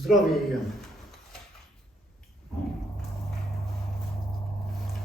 zdrowie i jemy.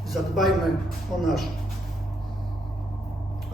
Zadbajmy o nasz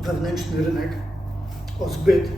wewnętrzny rynek, o zbyt.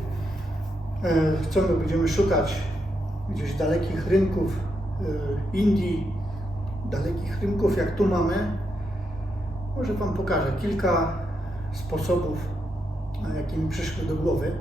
E, Co my będziemy szukać? Gdzieś dalekich rynków e, Indii, dalekich rynków jak tu mamy. Może Wam pokażę kilka sposobów, jakie mi przyszły do głowy.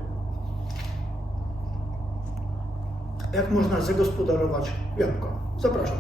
Jak można zagospodarować jabłko? Zapraszam.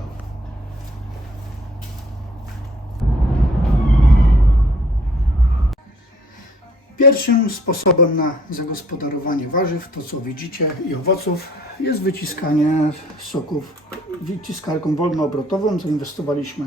Pierwszym sposobem na zagospodarowanie warzyw, to co widzicie, i owoców, jest wyciskanie soków wyciskarką wolnoobrotową. Zainwestowaliśmy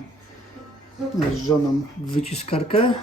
z żoną w wyciskarkę. E,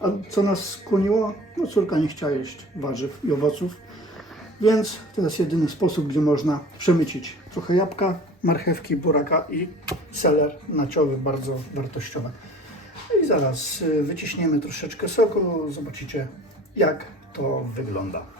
A co nas skłoniło? No córka nie chciała jeść warzyw i owoców, więc to jest jedyny sposób, gdzie można przemycić trochę jabłka, marchewki, buraka i seler nacioły, bardzo wartościowe. No I zaraz y, wyciśniemy troszeczkę soku, zobaczycie jak to wygląda.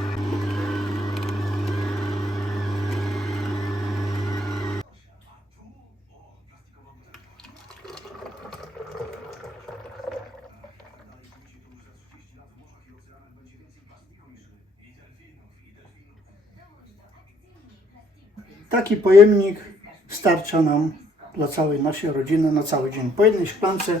Taki pojemnik starcza nam dla całej naszej rodziny na cały dzień. Po jednej szklance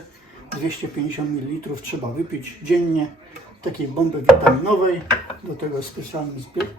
250 ml trzeba wypić dziennie takiej bomby witaminowej. Do tego specjalny zbieg,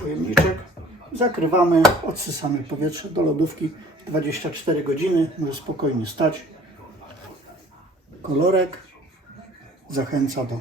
pojemniczek. Zakrywamy, odsysamy powietrze do lodówki 24 godziny. Może spokojnie stać. Kolorek zachęca do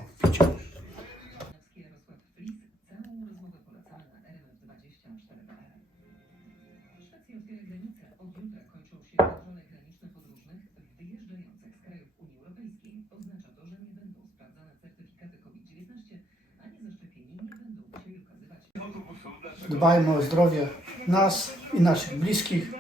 Dbajmy o zdrowie nas i naszych bliskich.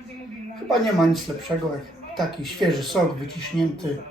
Chyba nie ma nic lepszego jak taki świeży sok wyciśnięty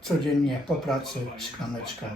codziennie po pracy, szklaneczka.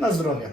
Na zdrowie.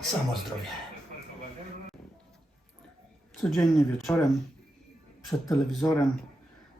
Samo zdrowie. Codziennie wieczorem przed telewizorem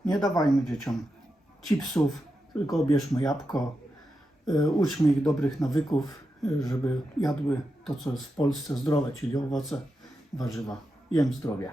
nie dawajmy dzieciom chipsów, tylko obierzmy jabłko, y, uczmy ich dobrych nawyków, żeby jadły to, co jest w Polsce zdrowe, czyli owoce, warzywa. Jem zdrowie.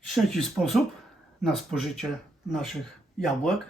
Trzeci sposób na spożycie naszych jabłek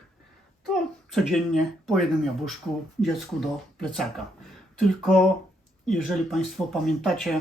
to codziennie po jednym jabłuszku dziecku do plecaka. Tylko jeżeli Państwo pamiętacie,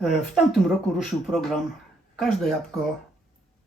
e, w tamtym roku ruszył program Każde jabłko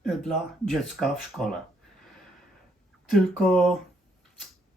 dla dziecka w szkole. Tylko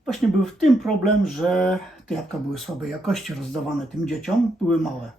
właśnie był w tym problem, że te jabłka były słabej jakości, rozdawane tym dzieciom, były małe.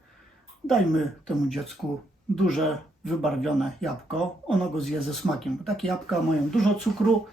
Dajmy temu dziecku duże, wybarwione jabłko, ono go zje ze smakiem. Bo takie jabłka mają dużo cukru,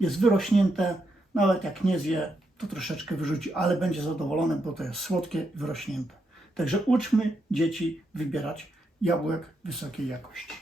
jest wyrośnięte, nawet jak nie zje, to troszeczkę wyrzuci, ale będzie zadowolone, bo to jest słodkie i wyrośnięte. Także uczmy dzieci wybierać jabłek wysokiej jakości.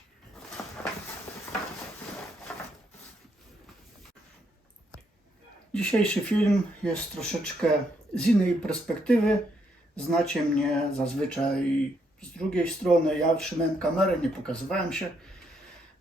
Dzisiejszy film jest troszeczkę z innej perspektywy. Znacie mnie zazwyczaj z drugiej strony. Ja trzymałem kamerę, nie pokazywałem się.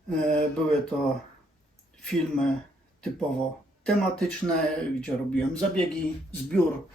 E, Były to filmy typowo tematyczne, gdzie robiłem zabiegi, zbiór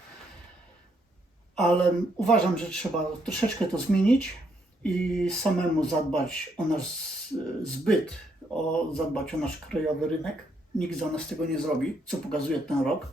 ale uważam, że trzeba troszeczkę to zmienić i samemu zadbać o nasz zbyt, o zadbać o nasz krajowy rynek. Nikt za nas tego nie zrobi, co pokazuje ten rok.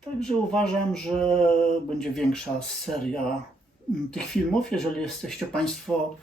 Także uważam, że będzie większa seria mm, tych filmów. Jeżeli jesteście Państwo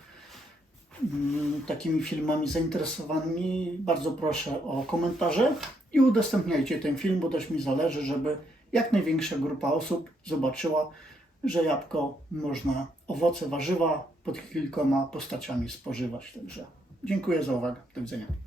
mm, takimi filmami zainteresowanymi, bardzo proszę o komentarze i udostępniajcie ten film, bo też mi zależy, żeby jak największa grupa osób zobaczyła, że jabłko można, owoce, warzywa pod kilkoma postaciami spożywać. Także dziękuję za uwagę. Do widzenia.